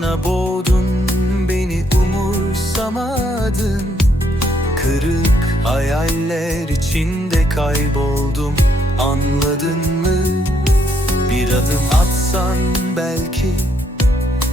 bana boğdun Beni umursamadın. Kırık hayaller içinde kayboldum Anladın mı? Bir adım atsan belki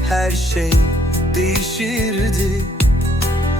Her şey değişirdi.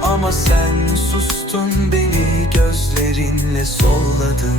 Ama sen sustun beni gözlerinle solladın.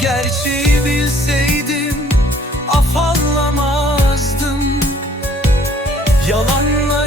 Gerçeği bilseydim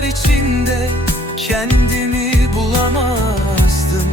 içinde kendimi bulamazdım.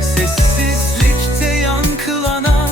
Sessizlikte yankılanan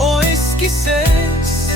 o eski ses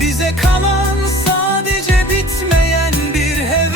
Bize kalan sadece bitmeyen bir heves.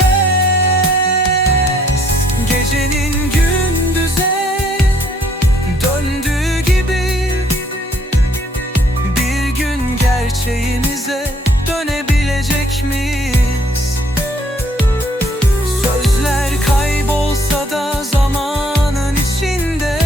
Gecenin gündüze döndüğü gibi Bir gün gerçeğimize miyiz? Sözler kaybolsa da zamanın içinde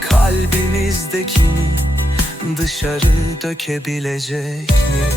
Kalbimizdekini dışarı dökebilecek mi?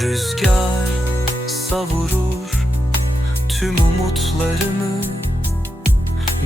Rüzgar savurur tüm umutlarımı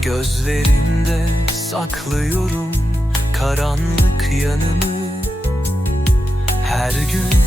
Gözlerimde saklıyorum. Karanlık yanımı Her gün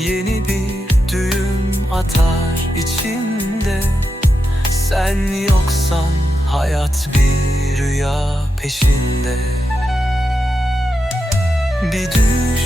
yeni bir düğüm atar içimde. Sen yoksan hayat bir rüya peşinde. Bir düş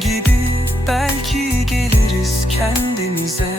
gibi belki geliriz kendimize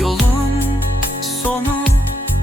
Yolun sonu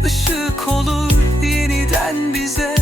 ışık olur yeniden bize.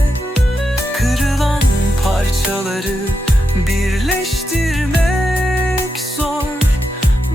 Kırılan parçaları birleştirmek zor.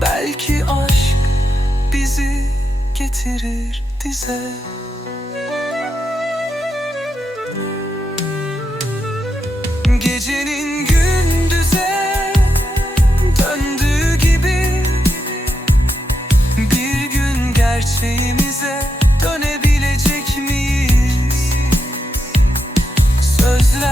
Belki aşk bizi getirir dize Gecenin döndüğü gibi Bir gün gerçeğimize